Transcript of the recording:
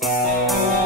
Música